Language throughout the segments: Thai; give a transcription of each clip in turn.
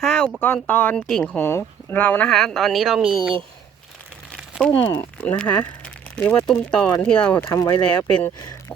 ค่าอุปกรณ์ตอนกิ่งของเรานะคะ ตอนนี้เรามีตุ้มนะคะเรียกว่าตุ้มตอนที่เราทำไว้แล้วเป็น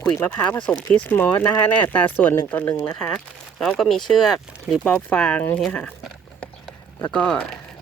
ขุยมะพร้าวผสมพิสมอสนะคะในอัตราส่วนหนึ่งต่อหนึ่งนะคะ แล้วก็มีเชือกหรือปอบฟางนี่ค่ะ แล้วก็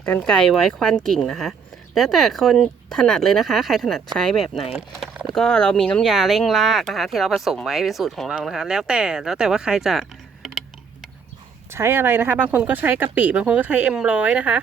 กันไกรไว้คว้านกิ่งนะคะ แล้วแต่คนถนัดเลยนะคะ ใครถนัดใช้แบบไหน แล้วก็เรามีน้ำยาเร่งรากนะคะ ที่เราผสมไว้เป็นสูตรของเรานะคะ แล้วแต่แล้วแต่ว่าใครจะ ใช้อะไรนะคะ บางคนก็ใช้กะปิบางคนก็ใช้เอ็มร้อยนะคะ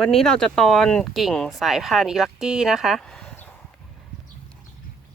วันนี้เราจะตอนกิ่งสายพันธุ์อีลักกี้นะคะ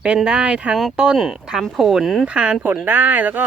เป็นได้ทั้งต้นทำผลทานผลได้แล้วก็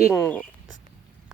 กิ่ง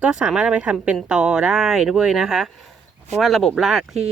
ก็สามารถเอาไปทำเป็นตอได้ด้วยนะคะ เพราะว่าระบบรากที่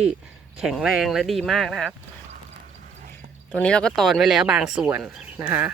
แข็งแรงและดีมากนะคะตรงนี้เราก็ตอนไว้แล้วบางส่วนนะคะ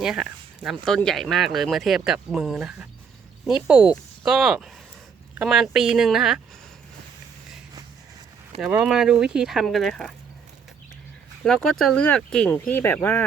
เนี่ยค่ะลำต้นใหญ่มากเลยเมื่อเทียบกับมือนะคะ นี่ปลูกก็ประมาณปีหนึ่งนะคะ เดี๋ยวเรามาดูวิธีทำกันเลยค่ะ เราก็จะเลือกกิ่งที่แบบว่า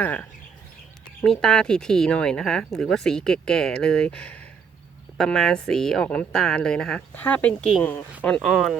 มีตาถี่ๆหน่อยนะคะ หรือว่าสีแก่ๆเลย ประมาณสีออกน้ำตาลเลยนะคะ ถ้าเป็นกิ่งอ่อน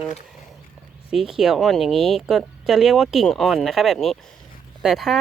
ๆ สีเขียวอ่อนอย่างนี้ ก็จะเรียกว่ากิ่งอ่อนนะคะ แบบนี้ แต่ถ้า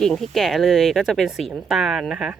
กิ่งที่แก่เลยก็จะเป็นสีน้ำตาลนะคะ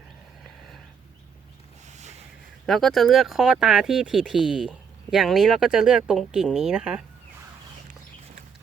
แล้วก็จะเลือกข้อตาที่ถี่ๆอย่างนี้เราก็จะเลือกตรงกิ่งนี้นะคะ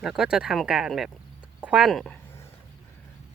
แล้วก็จะทำการแบบควัน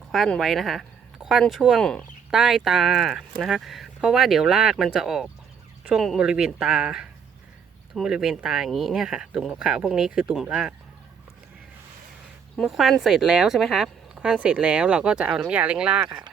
ควันไว้นะคะ ควันช่วงใต้ตานะคะ เพราะว่าเดี๋ยวรากมันจะออกช่วงบริเวณตาช่วงบริเวณตาอย่างนี้เนี่ยค่ะ ตุ่มขาวๆพวกนี้คือตุ่มราก เมื่อควันเสร็จแล้วใช่ไหมคะควันเสร็จแล้วเราก็จะเอาน้ำยาเร่งรากค่ะ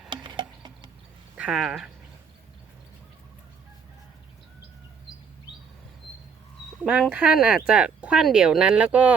ทา บางท่านอาจจะควันเดี๋ยวนั้น แล้วก็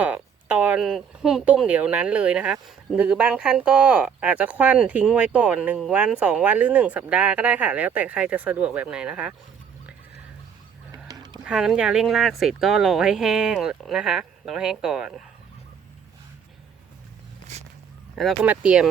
ตอนหุ้มตุ้มเดี๋ยวนั้นเลยนะคะ หรือบางท่านก็อาจจะควันทิ้งไว้ก่อนหนึ่งวันสองวันหรือหนึ่งสัปดาห์ก็ได้ค่ะ แล้วแต่ใครจะสะดวกแบบไหนนะคะทาน้ำยาเร่งรากเสร็จก็รอให้แห้งนะคะรอให้แห้งก่อน แล้วเราก็มาเตรียม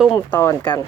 ตุ้มตอนกัน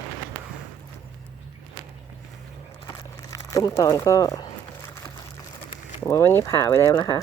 ตุ้มตอนก็ ว่าวันนี้ผ่าไปแล้วนะคะ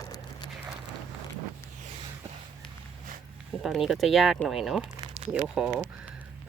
ตอนนี้ก็จะยากหน่อยเนาะเดี๋ยวขอ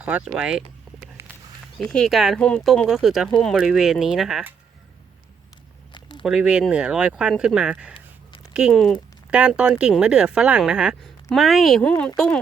พอสไว้ วิธีการหุ้มตุ้มก็คือจะหุ้มบริเวณนี้นะคะ บริเวณเหนือรอยควันขึ้นมา กิ่งการตอนกิ่งมะเดื่อฝรั่งนะคะ ไม่หุ้มตุ้ม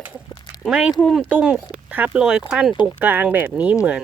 ไม่หุ้มตุ้มทับรอยควันตรงกลางแบบนี้เหมือน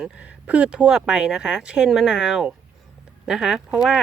พืชทั่วไปนะคะ เช่นมะนาวนะคะ เพราะว่า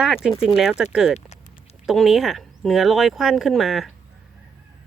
รากจริงๆแล้วจะเกิดตรงนี้ค่ะ เหนือรอยควันขึ้นมา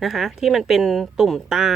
นะคะ ที่มันเป็นตุ่มตา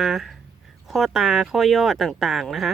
ข้อตาข้อยอดต่างๆนะคะ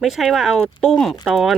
ไม่ใช่ว่าเอาตุ้มตอน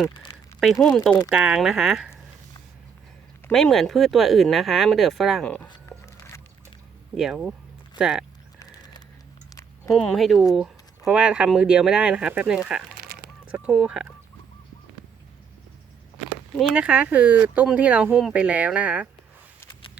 ไปหุ้มตรงกลางนะคะ ไม่เหมือนพืชตัวอื่นนะคะมะเดื่อฝรั่ง เดี๋ยวจะหุ้มให้ดู เพราะว่าทำมือเดียวไม่ได้นะคะ แป๊บนึงค่ะ สักครู่ค่ะ นี่นะคะคือตุ้มที่เราหุ้มไปแล้วนะคะ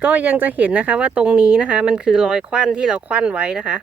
ก็ยังจะเห็นนะคะว่าตรงนี้นะคะ มันคือรอยควันที่เราควันไว้นะคะ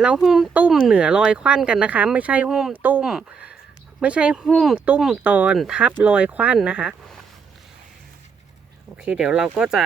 เราหุ้มตุ้มเหนือรอยควันกันนะคะ ไม่ใช่หุ้มตุ้ม ไม่ใช่หุ้มตุ้มตอนทับรอยควันนะคะ โอเค เดี๋ยวเราก็จะ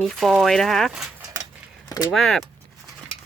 มีฟอยล์นะคะ หรือว่า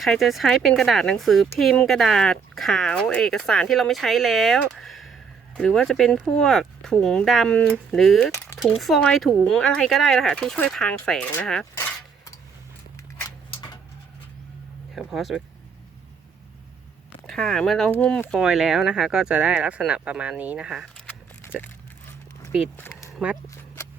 ใครจะใช้เป็นกระดาษหนังสือพิมพ์กระดาษขาวเอกสารที่เราไม่ใช้แล้ว หรือว่าจะเป็นพวก ถุงดำหรือถุงฟอยถุงอะไรก็ได้นะคะที่ช่วยพรางแสงนะคะเพอสค่ะ เมื่อเราหุ้มฟอยแล้วนะคะ ก็จะได้ลักษณะประมาณนี้นะคะ จะปิดมัด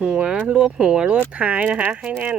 หัวรวบหัวรวบท้ายนะคะ ให้แน่น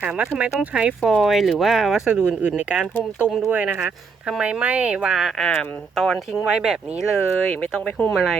ถามว่าทำไมต้องใช้ฟอยล์หรือว่าวัสดุอื่นในการหุ้มตุ้มด้วยนะคะทำไมไม่วางอ่ามตอนทิ้งไว้แบบนี้เลย ไม่ต้องไปหุ้มอะไร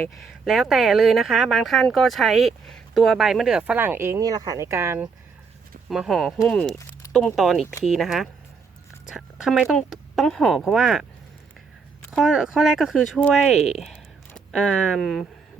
แล้วแต่เลยนะคะ บางท่านก็ใช้ตัวใบมะเดื่อฝรั่งเองนี่แหละค่ะในการมาห่อหุ้มตุ้มตอนอีกทีนะคะทำไมต้องต้องห่อเพราะว่า ข้อข้อแรกก็คือช่วยอ่า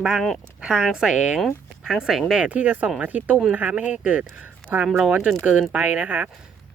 บางพรางแสงพรางแสงแดดที่จะส่องมาที่ตุ้มนะคะ ไม่ให้เกิด ความร้อนจนเกินไปนะคะ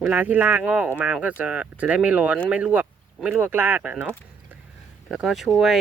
เวลาที่รากงอกออกมามันก็จะจะได้ไม่ร้อนไม่ลวกไม่ลวกรากนะเนาะแล้วก็ช่วย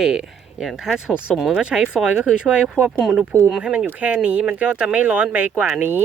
อย่างถ้าสมมติว่าใช้ฟอยล์ก็คือช่วยควบคุมอุณหภูมิให้มันอยู่แค่นี้ มันก็จะไม่ร้อนไปกว่านี้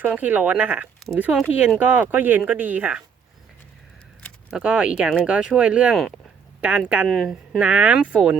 ช่วงที่ร้อนนะคะหรือช่วงที่เย็นก็ก็เย็นก็ดีค่ะ แล้วก็อีกอย่างหนึ่งก็ช่วยเรื่องการกันน้ำฝน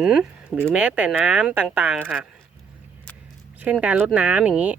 หรือแม้แต่น้ำต่างๆค่ะ เช่นการลดน้ำอย่างนี้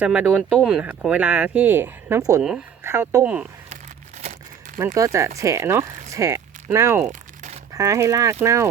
จะมาโดนตุ้มนะคะพอเวลาที่น้ำฝนเข้าตุ้ม มันก็จะแฉะเนาะแฉะเน่าพาให้รากเน่า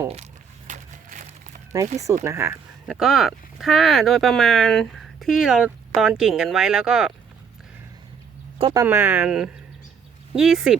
ในที่สุดนะคะ แล้วก็ถ้าโดยประมาณที่เราตอนกิ่งกันไว้แล้วก็ ก็ประมาณยี่สิบ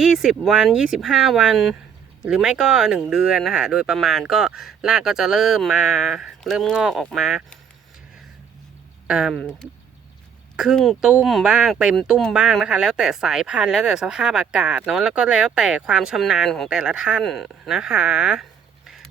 ยี่สิบวันยี่สิบห้าวัน หรือไม่ก็หนึ่งเดือนนะคะ โดยประมาณก็รากก็จะเริ่มมาเริ่มงอกออกมา ครึ่งตุ้มบ้างเต็มตุ้มบ้างนะคะ แล้วแต่สายพันธุ์แล้วแต่สภาพอากาศเนาะแล้วก็แล้วแต่ความชำนาญของแต่ละท่านนะคะ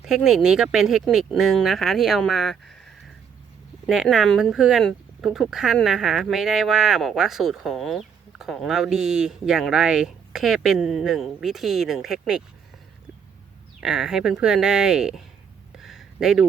เทคนิคนี้ก็เป็นเทคนิคนึงนะคะ ที่เอามาแนะนำเพื่อนๆทุกๆท่านนะคะ ไม่ได้ว่าบอกว่าสูตรของของเราดีอย่างไรแค่เป็นหนึ่งวิธีหนึ่งเทคนิคอ่าให้เพื่อนๆได้ ได้ดู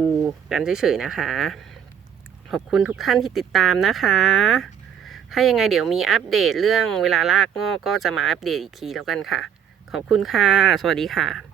กันเฉยๆนะคะ ขอบคุณทุกท่านที่ติดตามนะคะ ถ้ายังไงเดี๋ยวมีอัปเดตเรื่องเวลาลากงอกก็จะมาอัปเดตอีกทีแล้วกันค่ะ ขอบคุณค่ะ สวัสดีค่ะ